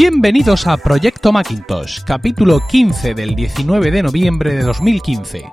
Bienvenidos a Proyecto Macintosh, capítulo 15 del 19 de noviembre de 2015.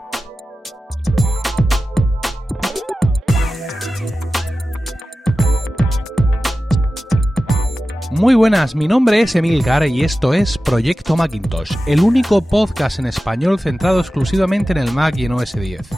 Muy buenas, mi nombre es Emilcar y esto es Proyecto Macintosh, el único podcast en español centrado exclusivamente en el Mac y en OS 10.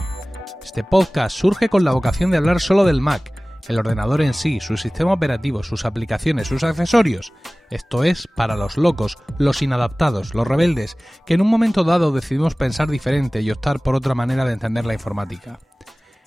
Este podcast surge con la vocación de hablar solo del Mac, el ordenador en sí, su sistema operativo, sus aplicaciones, sus accesorios. Esto es para los locos, los inadaptados, los rebeldes, que en un momento dado decidimos pensar diferente y optar por otra manera de entender la informática.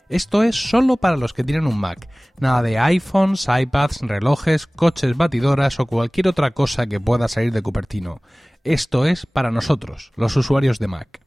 Esto es solo para los que tienen un Mac, nada de iPhones, iPads, relojes, coches batidoras o cualquier otra cosa que pueda salir de Cupertino. Esto es para nosotros, los usuarios de Mac.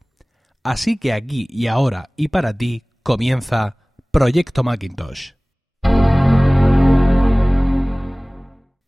Así que aquí y ahora y para ti comienza Proyecto Macintosh.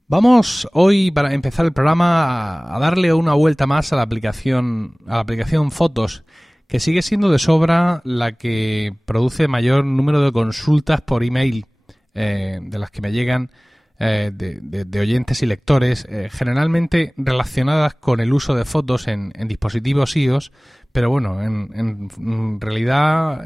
Vamos hoy para empezar el programa a darle una vuelta más a la aplicación a la aplicación Fotos que sigue siendo de sobra la que produce mayor número de consultas por email eh, de las que me llegan eh, de, oyentes y lectores, eh, generalmente relacionadas con el uso de fotos en, dispositivos iOS, pero bueno, en, en realidad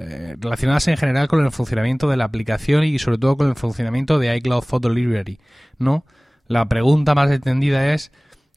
relacionadas en general con el funcionamiento de la aplicación y sobre todo con el funcionamiento de iCloud Photo Library, ¿no? La pregunta más extendida es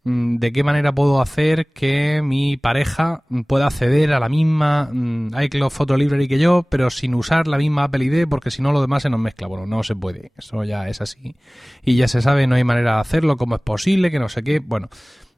Mm, de qué manera puedo hacer que mi pareja pueda acceder a la misma mm, iCloud Photo Library que yo, pero sin usar la misma Apple ID, porque si no lo demás se nos mezcla. Bueno, no se puede, eso ya es así. Y ya se sabe, no hay manera de hacerlo, cómo es posible, que no sé qué. Bueno,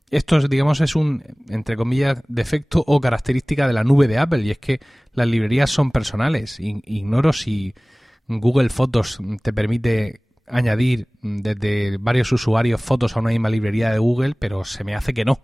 esto, digamos, es un, entre comillas, defecto o característica de la nube de Apple, y es que las librerías son personales. Ignoro si Google Fotos te permite añadir desde varios usuarios fotos a una misma librería de Google, pero se me hace que no.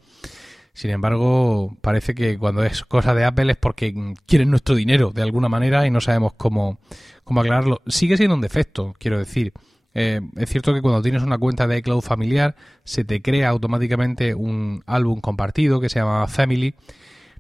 Sin embargo, parece que cuando es cosa de Apple es porque quieren nuestro dinero de alguna manera y no sabemos cómo, cómo aclararlo. Sigue siendo un defecto, quiero decir. Eh, es cierto que cuando tienes una cuenta de iCloud familiar se te crea automáticamente un álbum compartido que se llama Family,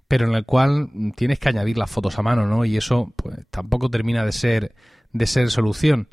pero en el cual tienes que añadir las fotos a mano, ¿no? Y eso pues tampoco termina de ser de ser solución.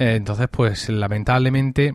Eh, entonces, pues lamentablemente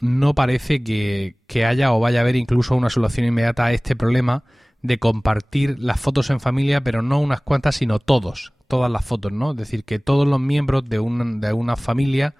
no parece que, haya o vaya a haber incluso una solución inmediata a este problema de compartir las fotos en familia, pero no unas cuantas, sino todos, todas las fotos, ¿no? Es decir, que todos los miembros de, de una familia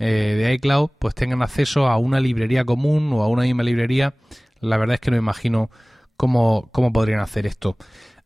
eh, de iCloud pues tengan acceso a una librería común o a una misma librería. La verdad es que no imagino cómo, cómo podrían hacer esto.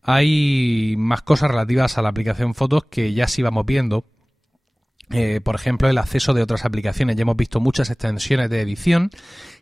Hay más cosas relativas a la aplicación Fotos que ya sí vamos viendo. Eh, por ejemplo, el acceso de otras aplicaciones. Ya hemos visto muchas extensiones de edición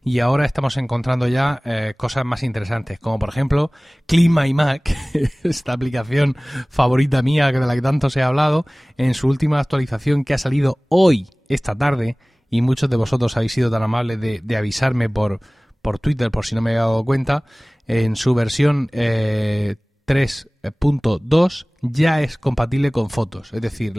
y ahora estamos encontrando ya eh, cosas más interesantes, como por ejemplo Clean My Mac, esta aplicación favorita mía de la que tanto se ha hablado, en su última actualización que ha salido hoy, esta tarde, y muchos de vosotros habéis sido tan amables de, avisarme por, por Twitter, por si no me he dado cuenta, en su versión eh, 3.2 ya es compatible con fotos. Es decir,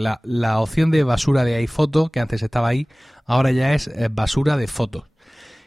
la, opción de basura de iPhoto, que antes estaba ahí, ahora ya es eh, basura de fotos.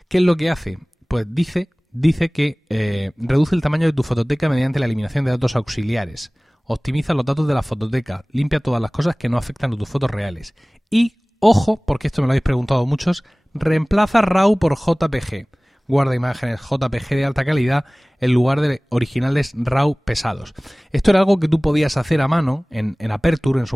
¿Qué es lo que hace? Pues dice, dice que eh, reduce el tamaño de tu fototeca mediante la eliminación de datos auxiliares. Optimiza los datos de la fototeca, limpia todas las cosas que no afectan a tus fotos reales. Y, ojo, porque esto me lo habéis preguntado muchos, reemplaza RAW por JPG guarda imágenes JPG de alta calidad en lugar de originales RAW pesados. Esto era algo que tú podías hacer a mano en, Aperture en su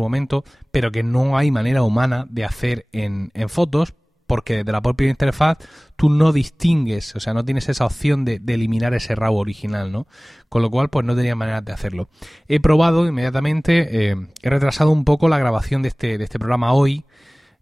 momento, pero que no hay manera humana de hacer en, fotos porque de la propia interfaz tú no distingues, o sea, no tienes esa opción de, eliminar ese RAW original, ¿no? Con lo cual, pues no tenía manera de hacerlo. He probado inmediatamente, eh, he retrasado un poco la grabación de este, de este programa hoy,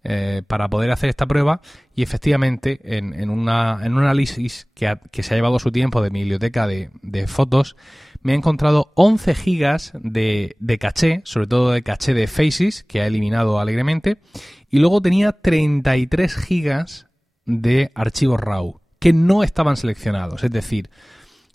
eh, para poder hacer esta prueba y efectivamente en, una, en un análisis que, se ha llevado su tiempo de mi biblioteca de, fotos me ha encontrado 11 gigas de, de, caché, sobre todo de caché de Faces, que ha eliminado alegremente, y luego tenía 33 gigas de archivos RAW, que no estaban seleccionados. Es decir,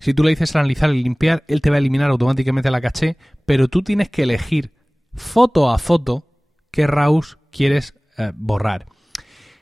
si tú le dices analizar y limpiar, él te va a eliminar automáticamente la caché, pero tú tienes que elegir foto a foto qué RAWs quieres eh, borrar.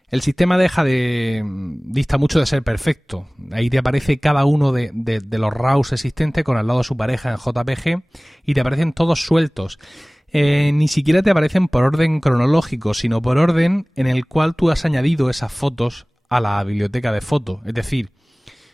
El sistema deja de. dista mucho de ser perfecto. Ahí te aparece cada uno de, los RAWs existentes con al lado de su pareja en JPG y te aparecen todos sueltos. Eh, ni siquiera te aparecen por orden cronológico, sino por orden en el cual tú has añadido esas fotos a la biblioteca de fotos. Es decir,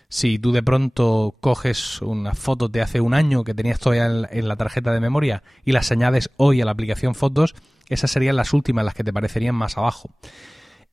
Si tú de pronto coges unas fotos de hace un año que tenías todavía en, la tarjeta de memoria y las añades hoy a la aplicación Fotos, esas serían las últimas, las que te parecerían más abajo.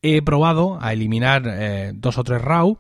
He probado a eliminar eh, dos o tres RAW.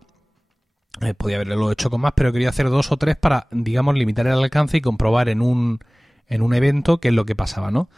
Eh, podía haberlo hecho con más, pero quería hacer dos o tres para, digamos, limitar el alcance y comprobar en un, en un evento qué es lo que pasaba, ¿no?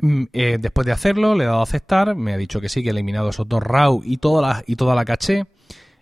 Mm, eh, después de hacerlo, le he dado a aceptar, me ha dicho que sí, que he eliminado esos dos RAW y toda la, y toda la caché.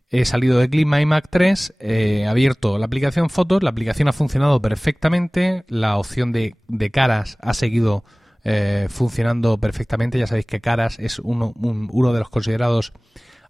He salido de Clip iMac 3, he abierto la aplicación Fotos, la aplicación ha funcionado perfectamente, la opción de, caras ha seguido eh, funcionando perfectamente, ya sabéis que Caras es uno, de los considerados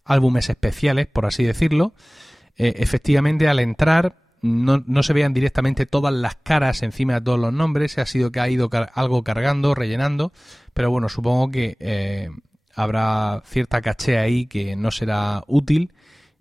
álbumes especiales, por así decirlo. Eh, efectivamente, al entrar no, no, se vean directamente todas las caras encima de todos los nombres, ha sido que ha ido algo cargando, rellenando, pero bueno, supongo que eh, habrá cierta caché ahí que no será útil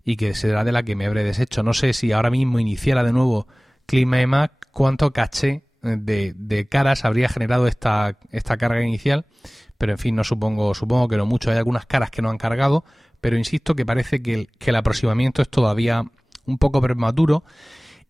y que será de la que me habré deshecho. No sé si ahora mismo iniciara de nuevo ClimaEMAC, cuánto caché eh, de, caras habría generado esta, esta carga inicial, pero en fin, no supongo, supongo que no mucho. Hay algunas caras que no han cargado, pero insisto que parece que que el aproximamiento es todavía un poco prematuro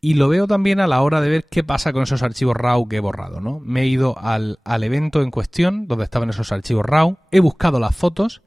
y lo veo también a la hora de ver qué pasa con esos archivos RAW que he borrado, ¿no? Me he ido al, evento en cuestión, donde estaban esos archivos RAW, he buscado las fotos,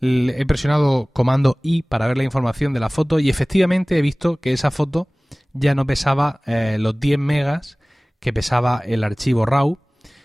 he presionado comando I para ver la información de la foto y efectivamente he visto que esa foto ya no pesaba eh, los 10 megas que pesaba el archivo RAW,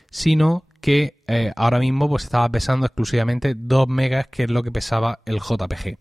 sino que eh, ahora mismo pues estaba pesando exclusivamente 2 megas, que es lo que pesaba el JPG.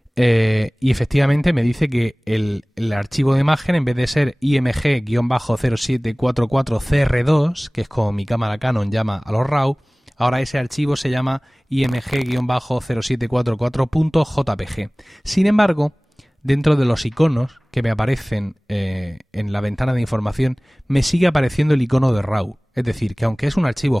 Eh, y efectivamente me dice que el, archivo de imagen, en vez de ser IMG-0744CR2, que es como mi cámara Canon llama a los RAW, ahora ese archivo se llama IMG-0744.jpg. Sin embargo, dentro de los iconos que me aparecen eh, en la ventana de información, me sigue apareciendo el icono de RAW. Es decir, que aunque es un archivo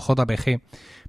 JPG,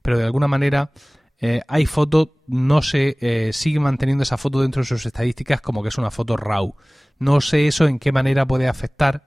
pero de alguna manera eh, hay foto, no se eh, sigue manteniendo esa foto dentro de sus estadísticas como que es una foto RAW. No sé eso en qué manera puede afectar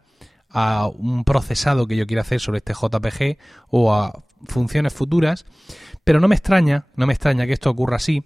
a un procesado que yo quiera hacer sobre este JPG o a funciones futuras, pero no me extraña, no me extraña que esto ocurra así,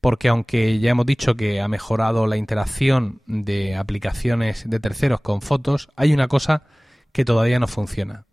porque aunque ya hemos dicho que ha mejorado la interacción de aplicaciones de terceros con fotos, hay una cosa que todavía no funciona.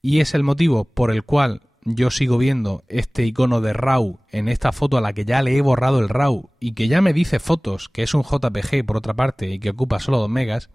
Y es el motivo por el cual yo sigo viendo este icono de RAW en esta foto a la que ya le he borrado el RAW y que ya me dice fotos, que es un JPG por otra parte y que ocupa solo 2 megas,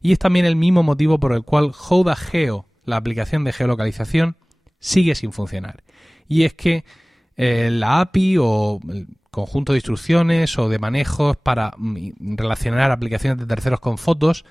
y es también el mismo motivo por el cual Hoda Geo, la aplicación de geolocalización, sigue sin funcionar. Y es que eh, la API o el conjunto de instrucciones o de manejos para mm, relacionar aplicaciones de terceros con fotos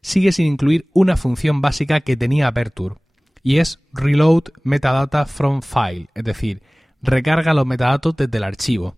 sigue sin incluir una función básica que tenía Aperture y es Reload Metadata from File, es decir, recarga los metadatos desde el archivo.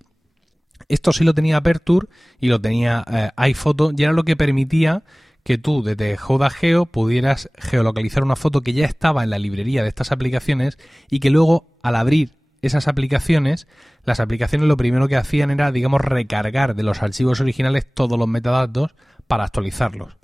Esto sí lo tenía Aperture y lo tenía eh, iPhoto y era lo que permitía que tú desde Geo pudieras geolocalizar una foto que ya estaba en la librería de estas aplicaciones y que luego al abrir esas aplicaciones, las aplicaciones lo primero que hacían era, digamos, recargar de los archivos originales todos los metadatos para actualizarlos.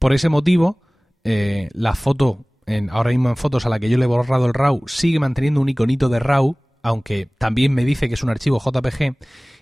Por ese motivo, eh, la foto ahora mismo en fotos a la que yo le he borrado el RAW, sigue manteniendo un iconito de RAW, aunque también me dice que es un archivo JPG,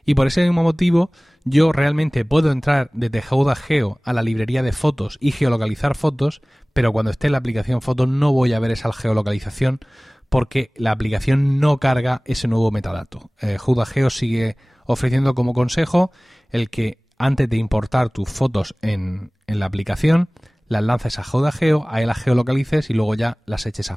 y por ese mismo motivo yo realmente puedo entrar desde Geo a la librería de fotos y geolocalizar fotos, pero cuando esté en la aplicación fotos no voy a ver esa geolocalización porque la aplicación no carga ese nuevo metadato. Eh, Geo sigue ofreciendo como consejo el que antes de importar tus fotos en, en la aplicación, las lances a Geo, ahí las geolocalices y luego ya las eches a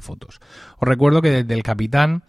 fotos. Os recuerdo que desde el capitán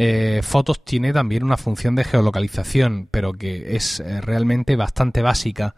eh, Fotos tiene también una función de geolocalización, pero que es eh, realmente bastante básica.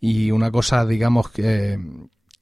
Y una cosa, digamos, que,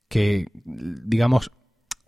que digamos,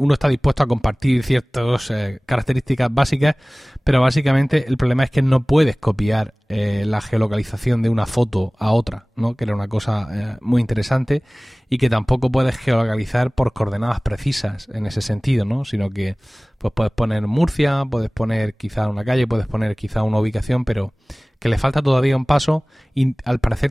uno está dispuesto a compartir ciertas eh, características básicas, pero básicamente el problema es que no puedes copiar eh, la geolocalización de una foto a otra, ¿no? que era una cosa eh, muy interesante, y que tampoco puedes geolocalizar por coordenadas precisas en ese sentido, ¿no? sino que pues puedes poner Murcia, puedes poner quizá una calle, puedes poner quizá una ubicación, pero que le falta todavía un paso y al parecer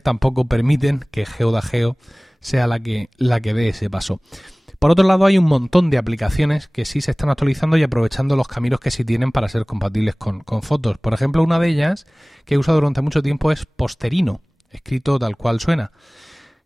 tampoco permiten que GeodaGeo sea la que, la que dé ese paso. Por otro lado, hay un montón de aplicaciones que sí se están actualizando y aprovechando los caminos que sí tienen para ser compatibles con, fotos. Por ejemplo, una de ellas que he usado durante mucho tiempo es Posterino, escrito tal cual suena.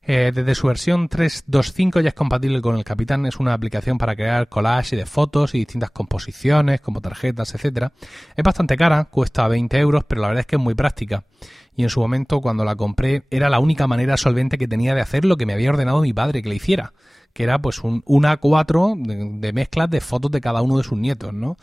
Eh, desde su versión 3.2.5 ya es compatible con el Capitán. Es una aplicación para crear collage de fotos y distintas composiciones, como tarjetas, etcétera. Es bastante cara, cuesta 20 euros, pero la verdad es que es muy práctica. Y en su momento, cuando la compré, era la única manera solvente que tenía de hacer lo que me había ordenado mi padre que le hiciera, que era pues un, A4 de, de mezclas de fotos de cada uno de sus nietos, ¿no?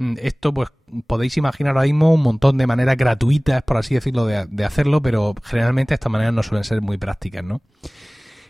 Mm, esto, pues podéis imaginar ahora mismo un montón de maneras gratuitas, por así decirlo, de, hacerlo, pero generalmente estas maneras no suelen ser muy prácticas, ¿no?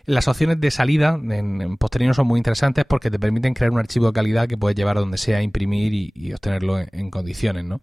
Las opciones de salida en, Posterino son muy interesantes porque te permiten crear un archivo de calidad que puedes llevar a donde sea, imprimir y, obtenerlo en, condiciones, ¿no?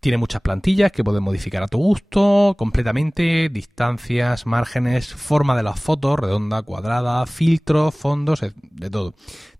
Tiene muchas plantillas que puedes modificar a tu gusto, completamente, distancias, márgenes, forma de las fotos, redonda, cuadrada, filtros, fondos, de todo.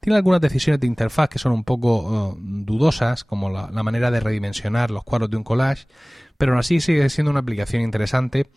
Tiene algunas decisiones de interfaz que son un poco uh, dudosas, como la, manera de redimensionar los cuadros de un collage, pero aún así sigue siendo una aplicación interesante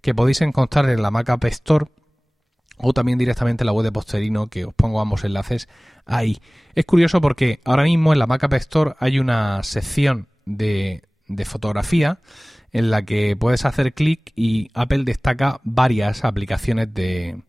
que podéis encontrar en la Mac App Store o también directamente en la web de Posterino, que os pongo ambos enlaces ahí. Es curioso porque ahora mismo en la Mac App Store hay una sección de, de fotografía en la que puedes hacer clic y Apple destaca varias aplicaciones de,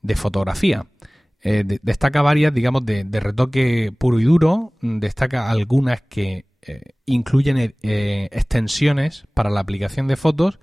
de fotografía. Eh, destaca varias, digamos, de, retoque puro y duro, destaca algunas que eh, incluyen eh, extensiones para la aplicación de fotos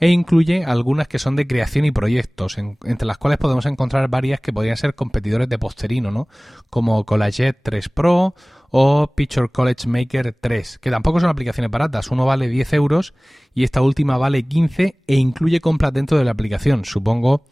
e incluye algunas que son de creación y proyectos, entre las cuales podemos encontrar varias que podrían ser competidores de Posterino, ¿no? Como Collaget 3 Pro o Picture College Maker 3, que tampoco son aplicaciones baratas. Uno vale 10 euros y esta última vale 15 e incluye compras dentro de la aplicación. Supongo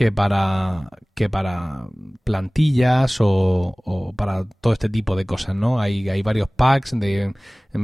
que para que para plantillas o, para todo este tipo de cosas, ¿no? Hay, hay varios packs de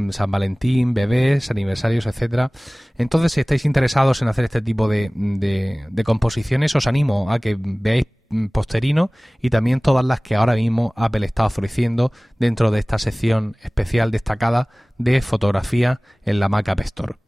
San Valentín, bebés, aniversarios, etcétera. Entonces, si estáis interesados en hacer este tipo de, de, composiciones, os animo a que veáis Posterino y también todas las que ahora mismo Apple está ofreciendo dentro de esta sección especial destacada de fotografía en la Mac App Store.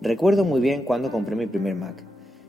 Recuerdo muy bien cuando compré mi primer Mac.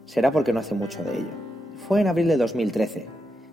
Será porque no hace mucho de ello. Fue en abril de 2013,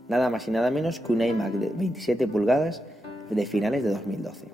nada más y nada menos que un iMac de 27 pulgadas de finales de 2012.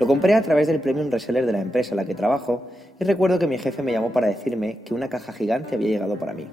Lo compré a través del premium reseller de la empresa en la que trabajo y recuerdo que mi jefe me llamó para decirme que una caja gigante había llegado para mí.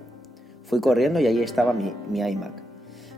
Fui corriendo y allí estaba mi, iMac.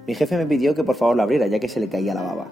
Mi jefe me pidió que por favor lo abriera ya que se le caía la baba.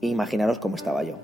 imaginaros cómo estaba yo.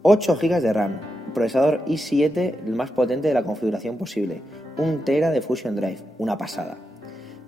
8 GB de RAM, procesador i7 el más potente de la configuración posible, un Tera de Fusion Drive, una pasada.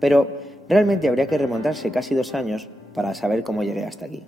Pero realmente habría que remontarse casi dos años para saber cómo llegué hasta aquí.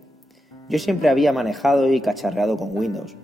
Yo siempre había manejado y cacharreado con Windows.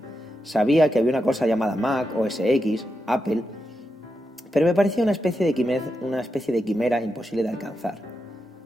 Sabía que había una cosa llamada Mac, OS X, Apple, pero me parecía una especie de, una especie de quimera imposible de alcanzar.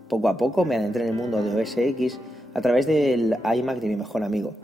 Poco a poco me adentré en el mundo de OS X a través del iMac de mi mejor amigo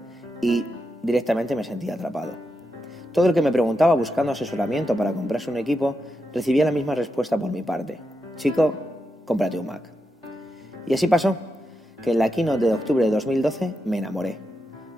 y directamente me sentía atrapado. Todo el que me preguntaba buscando asesoramiento para comprarse un equipo recibía la misma respuesta por mi parte. Chico, cómprate un Mac. Y así pasó, que en la keynote de octubre de 2012 me enamoré.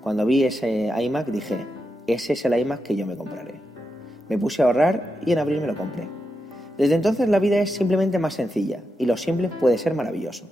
Cuando vi ese iMac dije, ese es el iMac que yo me compraré. Me puse a ahorrar y en abril me lo compré. Desde entonces la vida es simplemente más sencilla y lo simple puede ser maravilloso.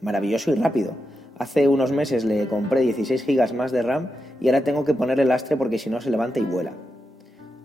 Maravilloso y rápido. Hace unos meses le compré 16 GB más de RAM y ahora tengo que poner el lastre porque si no se levanta y vuela.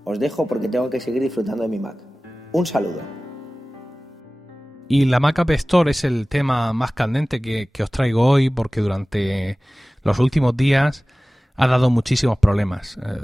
Os dejo porque tengo que seguir disfrutando de mi Mac. Un saludo. Y la Mac App Store es el tema más candente que, os traigo hoy porque durante los últimos días ha dado muchísimos problemas. Eh,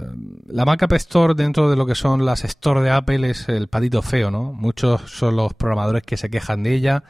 la Mac App Store dentro de lo que son las Store de Apple es el patito feo, ¿no? Muchos son los programadores que se quejan de ella,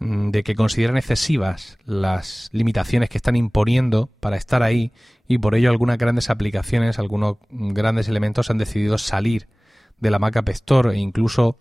mm, de que consideran excesivas las limitaciones que están imponiendo para estar ahí y por ello algunas grandes aplicaciones, algunos grandes elementos han decidido salir de la Mac App Store e incluso,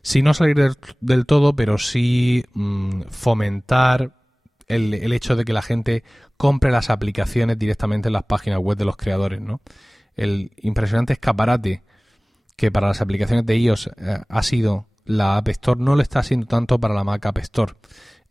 si no salir del, todo, pero sí mm, fomentar el, hecho de que la gente compre las aplicaciones directamente en las páginas web de los creadores, ¿no? El impresionante escaparate que para las aplicaciones de iOS eh, ha sido la App Store no lo está haciendo tanto para la Mac App Store.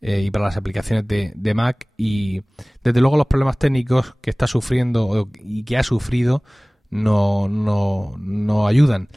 Eh, y para las aplicaciones de, Mac y desde luego los problemas técnicos que está sufriendo y que ha sufrido no, no, no ayudan.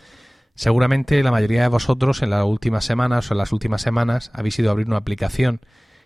Seguramente la mayoría de vosotros en las últimas semanas o en las últimas semanas habéis ido a abrir una aplicación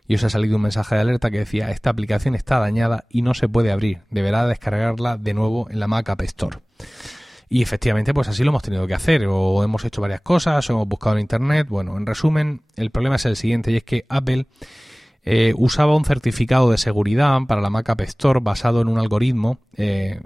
y os ha salido un mensaje de alerta que decía esta aplicación está dañada y no se puede abrir, deberá descargarla de nuevo en la Mac App Store. Y efectivamente, pues así lo hemos tenido que hacer, o hemos hecho varias cosas, o hemos buscado en Internet. Bueno, en resumen, el problema es el siguiente, y es que Apple eh, usaba un certificado de seguridad para la Mac App Store basado en un algoritmo eh,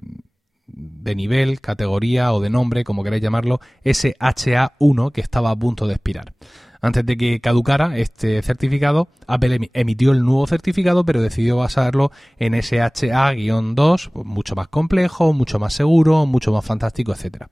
de nivel, categoría o de nombre, como queráis llamarlo, SHA1, que estaba a punto de expirar. Antes de que caducara este certificado, Apple emitió el nuevo certificado, pero decidió basarlo en SHA-2, pues mucho más complejo, mucho más seguro, mucho más fantástico, etcétera.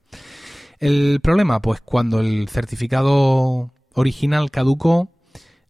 El problema, pues cuando el certificado original caducó,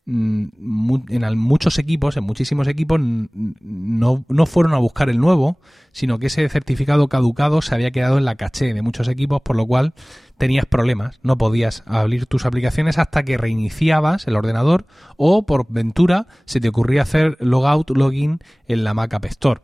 en muchos equipos, en muchísimos equipos, no, no, fueron a buscar el nuevo, sino que ese certificado caducado se había quedado en la caché de muchos equipos, por lo cual tenías problemas. No podías abrir tus aplicaciones hasta que reiniciabas el ordenador o por ventura se te ocurría hacer logout, login en la Mac App Store.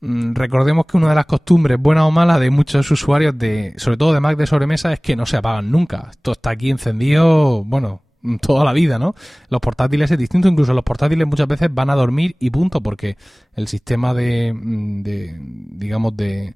Mm, recordemos que una de las costumbres, buena o mala, de muchos usuarios, de, sobre todo de Mac de sobremesa, es que no se apagan nunca. Esto está aquí encendido, bueno, toda la vida, ¿no? Los portátiles es distinto, incluso los portátiles muchas veces van a dormir y punto, porque el sistema de, mm, de digamos, de,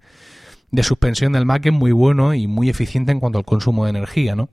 de suspensión del Mac es muy bueno y muy eficiente en cuanto al consumo de energía, ¿no?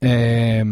Eh,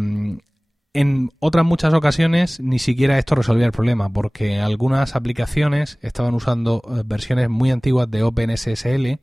en otras muchas ocasiones ni siquiera esto resolvía el problema, porque algunas aplicaciones estaban usando eh, versiones muy antiguas de OpenSSL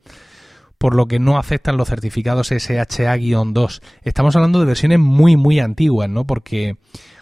por lo que no aceptan los certificados SHA-2. Estamos hablando de versiones muy, muy antiguas, ¿no? Porque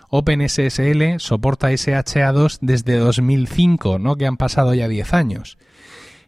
OpenSSL soporta SHA-2 desde 2005, ¿no? Que han pasado ya 10 años.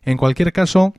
En cualquier caso,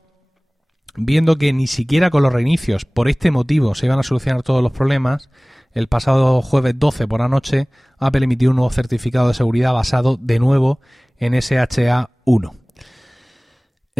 viendo que ni siquiera con los reinicios por este motivo se iban a solucionar todos los problemas, el pasado jueves 12 por la noche, Apple emitió un nuevo certificado de seguridad basado de nuevo en SHA-1.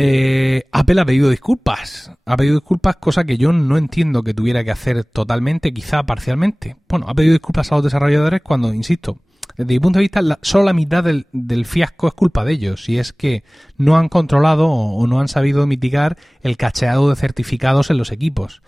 Eh, Apple ha pedido disculpas. Ha pedido disculpas, cosa que yo no entiendo que tuviera que hacer totalmente, quizá parcialmente. Bueno, ha pedido disculpas a los desarrolladores cuando, insisto, desde mi punto de vista, solo la mitad del, fiasco es culpa de ellos. Y es que no han controlado o, no han sabido mitigar el cacheado de certificados en los equipos.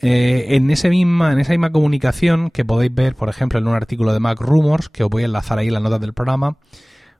Eh, en, ese misma, en esa misma comunicación que podéis ver, por ejemplo, en un artículo de Mac Rumors, que os voy a enlazar ahí en las notas del programa,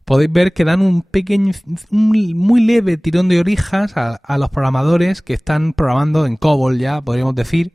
podéis ver que dan un pequeño, un muy leve tirón de orejas a, los programadores que están programando en COBOL ya, podríamos decir,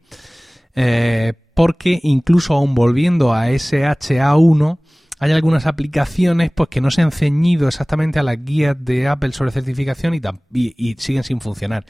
eh, porque incluso aún volviendo a SHA1, hay algunas aplicaciones pues que no se han ceñido exactamente a las guías de Apple sobre certificación y, siguen sin funcionar.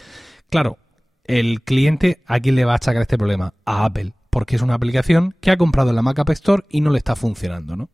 Claro, el cliente, ¿a quién le va a achacar este problema? A Apple, porque es una aplicación que ha comprado en la Mac App Store y no le está funcionando, ¿no?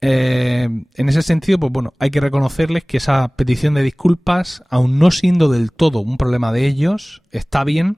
Eh, en ese sentido, pues bueno, hay que reconocerles que esa petición de disculpas, aun no siendo del todo un problema de ellos, está bien,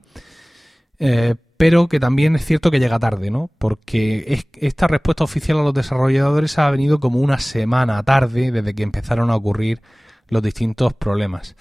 eh, pero que también es cierto que llega tarde, ¿no? Porque esta respuesta oficial a los desarrolladores ha venido como una semana tarde desde que empezaron a ocurrir los distintos problemas.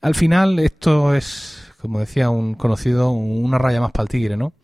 Al final, esto es, como decía un conocido, una raya más para el tigre, ¿no?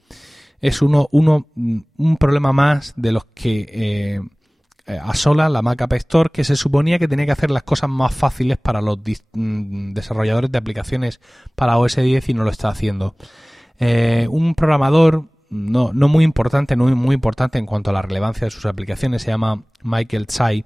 Es uno, uno, un problema más de los que eh, eh, a sola la Mac App Store que se suponía que tenía que hacer las cosas más fáciles para los mm, desarrolladores de aplicaciones para OS 10 y no lo está haciendo. Eh, un programador no, no muy importante, no muy importante en cuanto a la relevancia de sus aplicaciones, se llama Michael Tsai,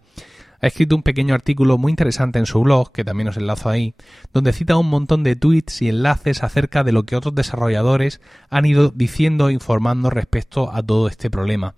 ha escrito un pequeño artículo muy interesante en su blog, que también os enlazo ahí, donde cita un montón de tweets y enlaces acerca de lo que otros desarrolladores han ido diciendo e informando respecto a todo este problema.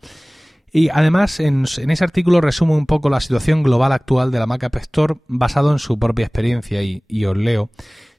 Y además en, ese artículo resume un poco la situación global actual de la Mac App Store basado en su propia experiencia y, os leo.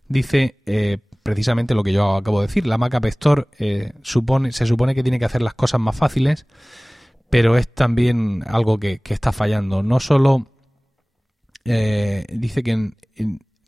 Dice eh, precisamente lo que yo acabo de decir. La Mac App Store eh, supone, se supone que tiene que hacer las cosas más fáciles, pero es también algo que, está fallando. No solo eh, dice que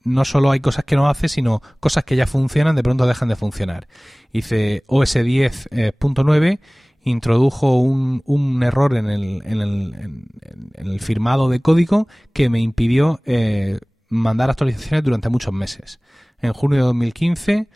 no solo hay cosas que no hace, sino cosas que ya funcionan de pronto dejan de funcionar. Dice OS 10.9 introdujo un, un error en el, en, el, en, el, firmado de código que me impidió eh, mandar actualizaciones durante muchos meses. En junio de 2015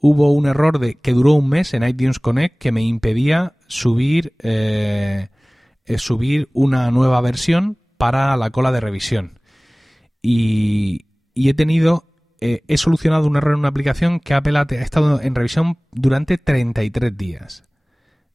hubo un error de que duró un mes en iTunes Connect que me impedía subir eh, eh, subir una nueva versión para la cola de revisión y, y he tenido he solucionado un error en una aplicación que ha estado en revisión durante 33 días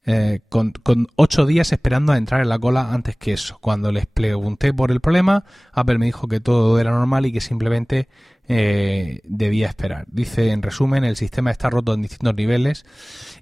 eh, con, ocho días esperando a entrar en la cola antes que eso. Cuando les pregunté por el problema, Apple me dijo que todo era normal y que simplemente eh, debía esperar. Dice en resumen, el sistema está roto en distintos niveles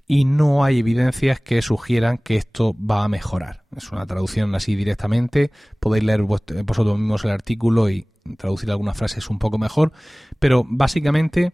y no hay evidencias que sugieran que esto va a mejorar. Es una traducción así directamente. Podéis leer vosotros mismos el artículo y traducir algunas frases un poco mejor, pero básicamente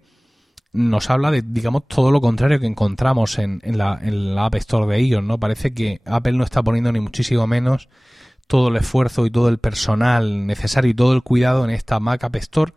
nos habla de, digamos, todo lo contrario que encontramos en, la, App Store de ellos, ¿no? Parece que Apple no está poniendo ni muchísimo menos todo el esfuerzo y todo el personal necesario y todo el cuidado en esta Mac App Store,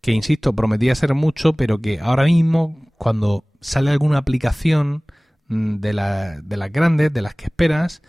que, insisto, prometía ser mucho, pero que ahora mismo, cuando sale alguna aplicación mm, de, la, de las grandes, de las que esperas,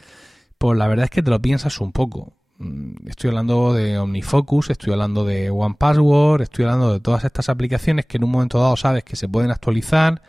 pues la verdad es que te lo piensas un poco. Mm, estoy hablando de OmniFocus, estoy hablando de OnePassword, estoy hablando de todas estas aplicaciones que en un momento dado sabes que se pueden actualizar,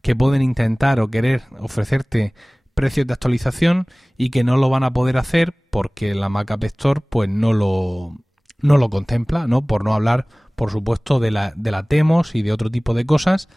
que pueden intentar o querer ofrecerte precios de actualización y que no lo van a poder hacer porque la Mac App Store pues no lo, no lo contempla, ¿no? Por no hablar, por supuesto, de la, de la Temos y de otro tipo de cosas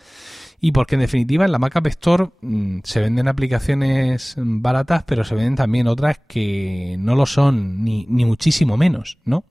y porque en definitiva en la Mac App Store mm, se venden aplicaciones baratas, pero se venden también otras que no lo son, ni, ni muchísimo menos, ¿no?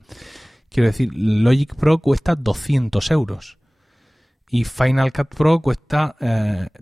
Quiero decir, Logic Pro cuesta 200 euros y Final Cut Pro cuesta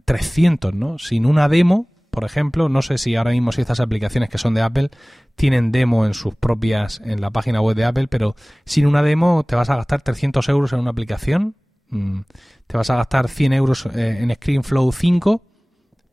300, eh, ¿no? Sin una demo, por ejemplo, no sé si ahora mismo si estas aplicaciones que son de Apple tienen demo en sus propias, en la página web de Apple, pero sin una demo te vas a gastar 300 euros en una aplicación Mm, te vas a gastar 100 euros eh, en ScreenFlow 5,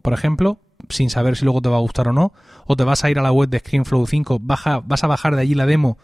por ejemplo, sin saber si luego te va a gustar o no, o te vas a ir a la web de ScreenFlow 5, baja, vas a bajar de allí la demo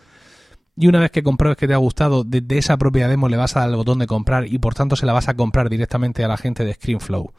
y una vez que compruebes que te ha gustado, desde esa propia demo le vas a dar el botón de comprar y por tanto se la vas a comprar directamente a la gente de ScreenFlow.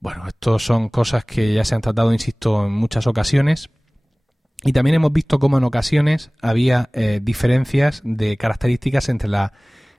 Bueno, estas son cosas que ya se han tratado, insisto, en muchas ocasiones. Y también hemos visto cómo en ocasiones había eh, diferencias de características entre la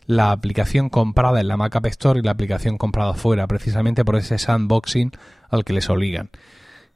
la aplicación comprada en la Mac App Store y la aplicación comprada fuera, precisamente por ese sandboxing al que les obligan.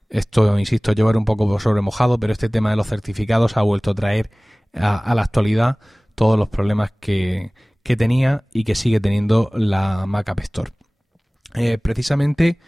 Esto, insisto, llevar un poco sobre mojado, pero este tema de los certificados ha vuelto a traer a, la actualidad todos los problemas que, tenía y que sigue teniendo la Mac App Store. Eh, precisamente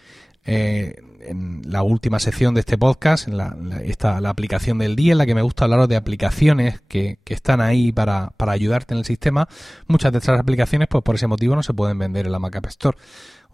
eh, en la última sección de este podcast, en la, esta, la aplicación del día, en la que me gusta hablar de aplicaciones que, que están ahí para, para, ayudarte en el sistema. Muchas de estas aplicaciones, pues por ese motivo, no se pueden vender en la Mac App Store.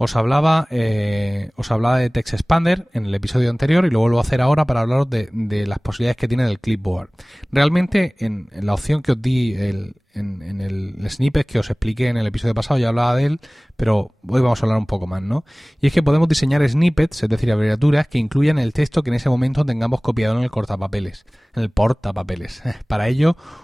Os hablaba, eh, os hablaba de Text Expander en el episodio anterior y lo vuelvo a hacer ahora para hablaros de, las posibilidades que tiene el clipboard. Realmente, en, la opción que os di el, en, el, snippet que os expliqué en el episodio pasado, ya hablaba de él, pero hoy vamos a hablar un poco más, ¿no? Y es que podemos diseñar snippets, es decir, abreviaturas que incluyan el texto que en ese momento tengamos copiado en el cortapapeles, en el portapapeles. Para ello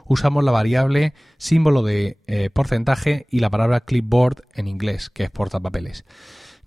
usamos la variable símbolo de eh, porcentaje y la palabra clipboard en inglés, que es portapapeles.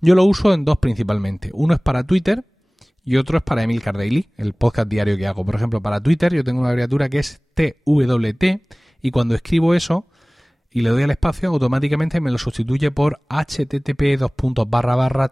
Yo lo uso en dos principalmente. Uno es para Twitter, y otro es para Emil Daily, el podcast diario que hago. Por ejemplo, para Twitter yo tengo una abreviatura que es TWT y cuando escribo eso y le doy al espacio, automáticamente me lo sustituye por http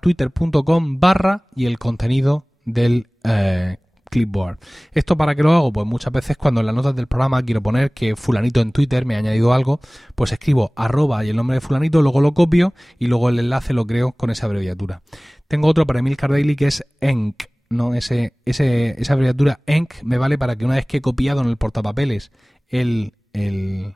twitter.com barra y el contenido del eh, clipboard. ¿Esto para qué lo hago? Pues muchas veces cuando en las notas del programa quiero poner que fulanito en Twitter me ha añadido algo, pues escribo arroba y el nombre de fulanito, luego lo copio y luego el enlace lo creo con esa abreviatura. Tengo otro para Emil Cardaily que es ENC. ¿no? Ese, ese, esa abreviatura ENC me vale para que una vez que he copiado en el portapapeles el, el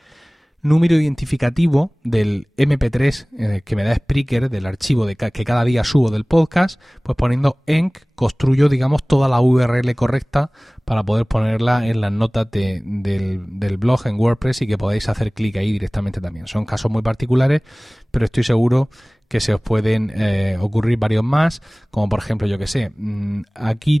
número identificativo del MP3 eh, que me da Spreaker, del archivo que cada día subo del podcast, pues poniendo enc construyo, digamos, toda la URL correcta para poder ponerla en las notas del, blog en WordPress y que podáis hacer clic ahí directamente también. Son casos muy particulares, pero estoy seguro que se os pueden eh, ocurrir varios más, como por ejemplo, yo que sé, mm, aquí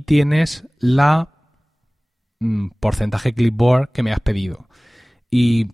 tienes la mm, porcentaje clipboard que me has pedido y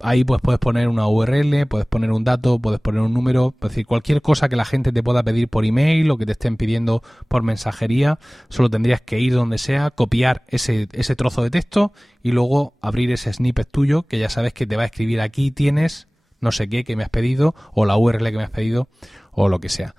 ahí pues puedes poner una URL, puedes poner un dato, puedes poner un número, es decir, cualquier cosa que la gente te pueda pedir por email o que te estén pidiendo por mensajería, solo tendrías que ir donde sea, copiar ese, ese trozo de texto y luego abrir ese snippet tuyo que ya sabes que te va a escribir aquí tienes no sé qué que me has pedido o la URL que me has pedido o lo que sea.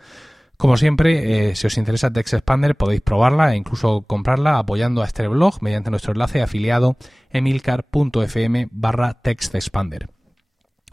Como siempre, eh, si os interesa Text Expander podéis probarla e incluso comprarla apoyando a este blog mediante nuestro enlace afiliado emilcar.fm barra textexpander.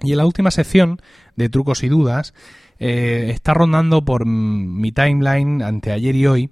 Y en la última sección de trucos y dudas eh, está rondando por mi timeline ante ayer y hoy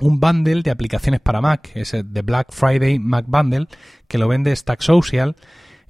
un bundle de aplicaciones para Mac, es el The Black Friday Mac Bundle, que lo vende Stack Social.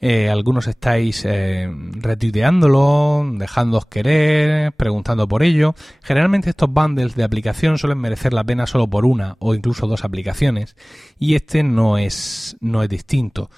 Eh, algunos estáis eh, retuiteándolo, dejándoos querer, preguntando por ello. Generalmente estos bundles de aplicación suelen merecer la pena solo por una o incluso dos aplicaciones. Y este no es, no es distinto.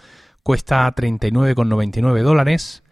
Cuesta 39,99 dólares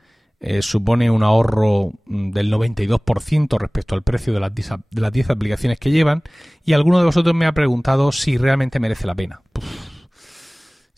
eh, supone un ahorro mm, del 92% respecto al precio de las, 10, de las 10 aplicaciones que llevan y alguno de vosotros me ha preguntado si realmente merece la pena.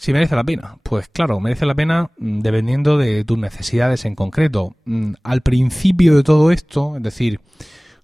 Si merece la pena, pues claro, merece la pena mm, dependiendo de tus necesidades en concreto. Mm, al principio de todo esto, es decir,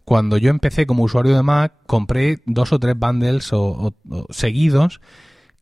cuando yo empecé como usuario de Mac, compré dos o tres bundles o seguidos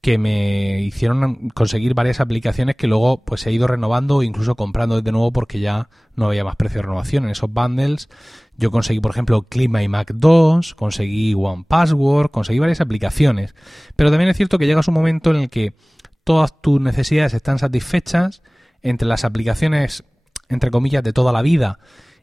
que me hicieron conseguir varias aplicaciones que luego pues he ido renovando o incluso comprando de nuevo porque ya no había más precio de renovación en esos bundles. Yo conseguí, por ejemplo, Clima y Mac 2, conseguí One Password, conseguí varias aplicaciones. Pero también es cierto que llegas un momento en el que todas tus necesidades están satisfechas entre las aplicaciones, entre comillas, de toda la vida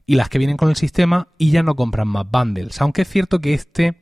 y las que vienen con el sistema y ya no compran más bundles. Aunque es cierto que este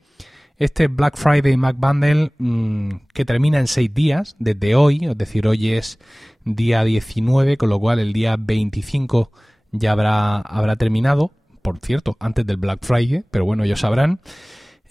este Black Friday Mac Bundle mm, que termina en seis días desde hoy, es decir, hoy es día 19, con lo cual el día 25 ya habrá, habrá terminado, por cierto, antes del Black Friday, pero bueno, ellos sabrán.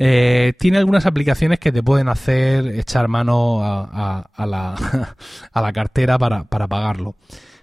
Eh, tiene algunas aplicaciones que te pueden hacer echar mano a, la, a la, cartera para, pagarlo.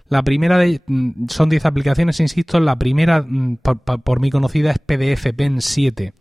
La primera de, mm, son 10 aplicaciones, insisto, la primera mm, por, por, mi conocida es PDF Pen 7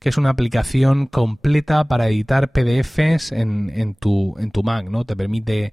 que es una aplicación completa para editar PDFs en, en, tu, en tu Mac, ¿no? Te permite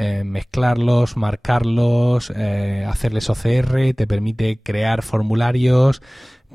eh, mezclarlos, marcarlos, eh, hacerles OCR, te permite crear formularios.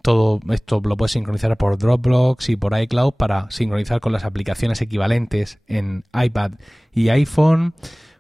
Todo esto lo puedes sincronizar por Dropbox y por iCloud para sincronizar con las aplicaciones equivalentes en iPad y iPhone.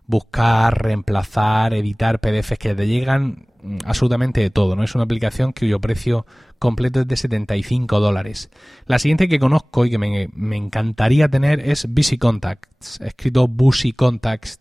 Buscar, reemplazar, editar PDFs que te llegan, mm, absolutamente de todo, ¿no? Es una aplicación cuyo precio completo es de 75 dólares. La siguiente que conozco y que me, encantaría tener es Busy Contacts, escrito Busy Contacts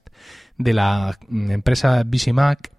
de la mm, empresa Busy Mac,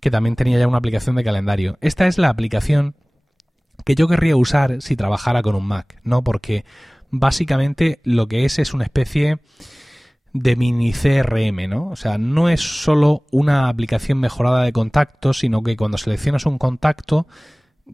que también tenía ya una aplicación de calendario. Esta es la aplicación que yo querría usar si trabajara con un Mac, ¿no? Porque básicamente lo que es es una especie de mini CRM, ¿no? O sea, no es solo una aplicación mejorada de contactos, sino que cuando seleccionas un contacto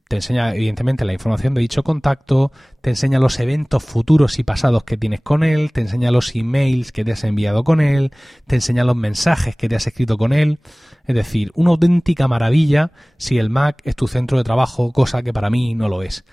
te enseña evidentemente la información de dicho contacto, te enseña los eventos futuros y pasados que tienes con él, te enseña los emails que te has enviado con él, te enseña los mensajes que te has escrito con él. Es decir, una auténtica maravilla si el Mac es tu centro de trabajo, cosa que para mí no lo es.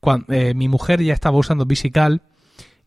Cuando, eh, mi mujer ya estaba usando VisiCal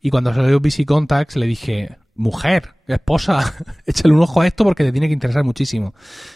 y cuando salió VisiContacts le dije, mujer, esposa, échale un ojo a esto porque te tiene que interesar muchísimo.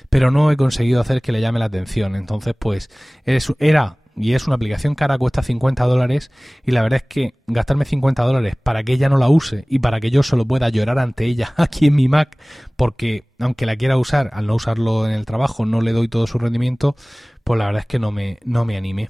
Pero no he conseguido hacer que le llame la atención. Entonces, pues, era y es una aplicación cara, cuesta 50 dólares y la verdad es que gastarme 50 dólares para que ella no la use y para que yo solo pueda llorar ante ella aquí en mi Mac porque aunque la quiera usar, al no usarlo en el trabajo no le doy todo su rendimiento, pues la verdad es que no me, no me anime.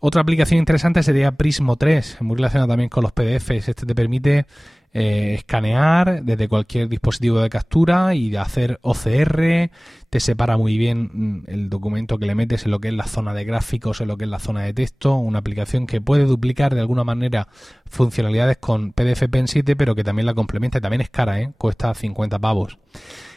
Otra aplicación interesante sería Prismo 3, muy relacionada también con los PDFs. Este te permite eh, escanear desde cualquier dispositivo de captura y hacer OCR, te separa muy bien mm, el documento que le metes en lo que es la zona de gráficos, en lo que es la zona de texto, una aplicación que puede duplicar de alguna manera funcionalidades con PDF Pen 7, pero que también la complementa y también es cara, ¿eh? cuesta 50 pavos.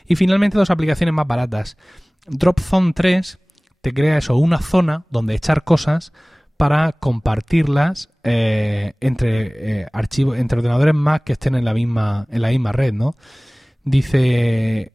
Y finalmente dos aplicaciones más baratas. DropZone 3 te crea eso, una zona donde echar cosas para compartirlas eh, entre eh, archivos, entre ordenadores Mac que estén en la misma, en la misma red, ¿no? Dice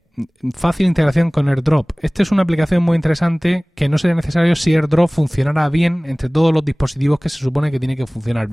fácil integración con AirDrop. Esta es una aplicación muy interesante que no sería necesario si AirDrop funcionara bien entre todos los dispositivos que se supone que tiene que funcionar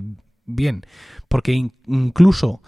bien. Porque incluso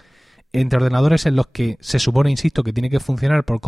entre ordenadores en los que se supone, insisto, que tiene que funcionar por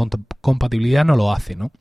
compatibilidad, no lo hace, ¿no?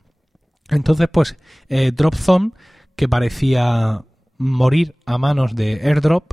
Entonces, pues, eh, DropZone, que parecía morir a manos de airdrop,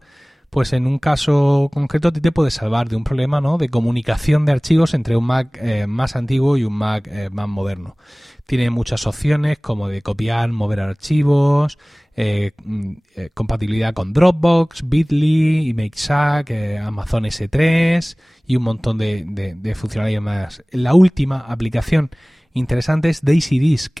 pues en un caso concreto te puede salvar de un problema ¿no? de comunicación de archivos entre un Mac eh, más antiguo y un Mac eh, más moderno. Tiene muchas opciones como de copiar, mover archivos, eh, mm, compatibilidad con Dropbox, Bitly, ImageSack, Amazon S3 y un montón de funcionalidades más. La última aplicación interesante es Daisy Disk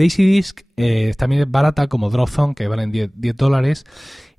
Daisy Disk eh, también es barata como Dropzone, que valen 10, 10 dólares,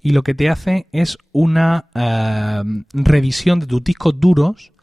y lo que te hace es una eh, revisión de tus discos duros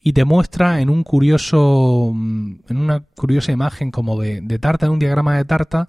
y te muestra en un curioso en una curiosa imagen como de, de tarta, en un diagrama de tarta,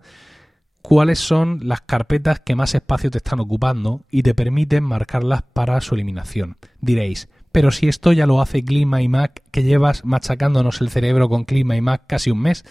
cuáles son las carpetas que más espacio te están ocupando y te permiten marcarlas para su eliminación. Diréis, pero si esto ya lo hace Clima y Mac, que llevas machacándonos el cerebro con Clima y Mac casi un mes.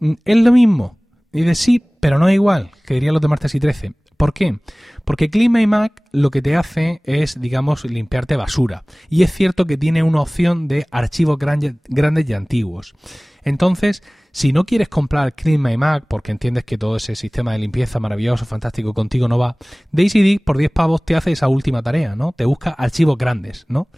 Mm, es lo mismo. Y sí, pero no es igual, que dirían los de martes y 13. ¿Por qué? Porque Clima y Mac lo que te hace es, digamos, limpiarte basura. Y es cierto que tiene una opción de archivos grandes y antiguos. Entonces, si no quieres comprar Clima y Mac porque entiendes que todo ese sistema de limpieza maravilloso, fantástico contigo no va, Daisy por 10 pavos te hace esa última tarea, ¿no? Te busca archivos grandes, ¿no?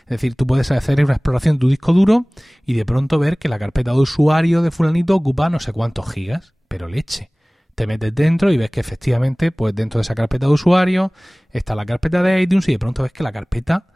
Es decir, tú puedes hacer una exploración de tu disco duro y de pronto ver que la carpeta de usuario de fulanito ocupa no sé cuántos gigas, pero leche te metes dentro y ves que efectivamente, pues dentro de esa carpeta de usuario está la carpeta de iTunes y de pronto ves que la carpeta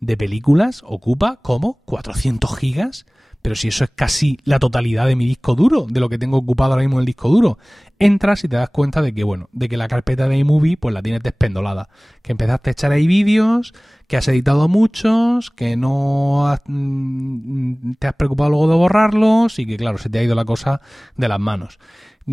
de películas ocupa como 400 gigas pero si eso es casi la totalidad de mi disco duro, de lo que tengo ocupado ahora mismo en el disco duro, entras y te das cuenta de que, bueno, de que la carpeta de iMovie pues la tienes despendolada, que empezaste a echar ahí vídeos, que has editado muchos, que no mm, te has preocupado luego de borrarlos y que, claro, se te ha ido la cosa de las manos.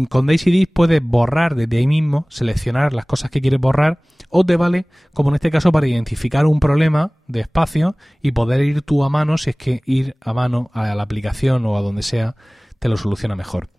Con Daisy puedes borrar desde ahí mismo, seleccionar las cosas que quieres borrar, o te vale, como en este caso, para identificar un problema de espacio y poder ir tú a mano, si es que ir a mano a la aplicación o a donde sea, te lo soluciona mejor.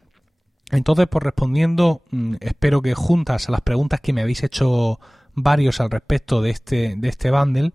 Entonces, por respondiendo, mm, espero que juntas a las preguntas que me habéis hecho varios al respecto de este, de este bundle,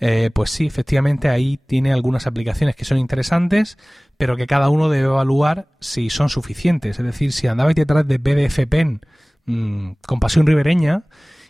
eh, pues sí, efectivamente ahí tiene algunas aplicaciones que son interesantes, pero que cada uno debe evaluar si son suficientes. Es decir, si andabais detrás de PDF Pen mmm, con pasión ribereña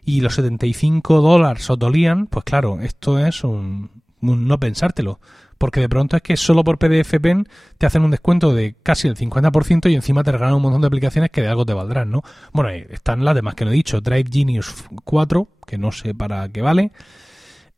y los 75 dólares os dolían, pues claro, esto es un, no pensártelo. Porque de pronto es que solo por PDF Pen te hacen un descuento de casi el 50% y encima te regalan un montón de aplicaciones que de algo te valdrán, ¿no? Bueno, están las demás que no he dicho. Drive Genius 4, que no sé para qué vale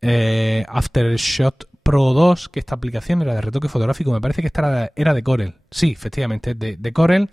eh, Aftershot Pro 2, que esta aplicación era de retoque fotográfico, me parece que esta era de, Corel. Sí, efectivamente, de, de Corel.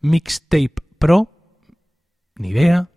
Mixtape Pro, ni idea.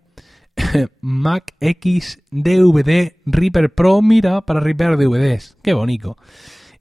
Mac X DVD Reaper Pro, mira, para ripear DVDs. Qué bonito.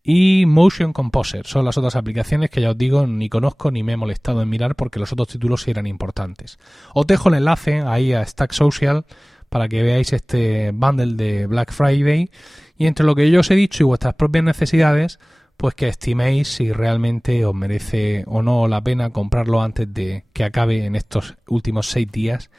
Y Motion Composer son las otras aplicaciones que ya os digo ni conozco ni me he molestado en mirar porque los otros títulos eran importantes. Os dejo el enlace ahí a Stack Social para que veáis este bundle de Black Friday y entre lo que yo os he dicho y vuestras propias necesidades, pues que estiméis si realmente os merece o no la pena comprarlo antes de que acabe en estos últimos seis días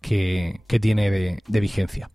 que, tiene de, de vigencia.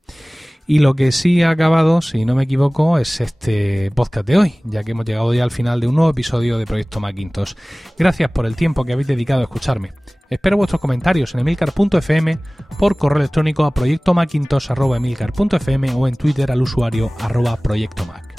Y lo que sí ha acabado, si no me equivoco, es este podcast de hoy, ya que hemos llegado ya al final de un nuevo episodio de Proyecto Macintosh. Gracias por el tiempo que habéis dedicado a escucharme. Espero vuestros comentarios en emilcar.fm, por correo electrónico a proyectomacintosh.emilcar.fm o en Twitter al usuario arroba proyectomac.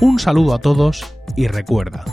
Un saludo a todos y recuerda.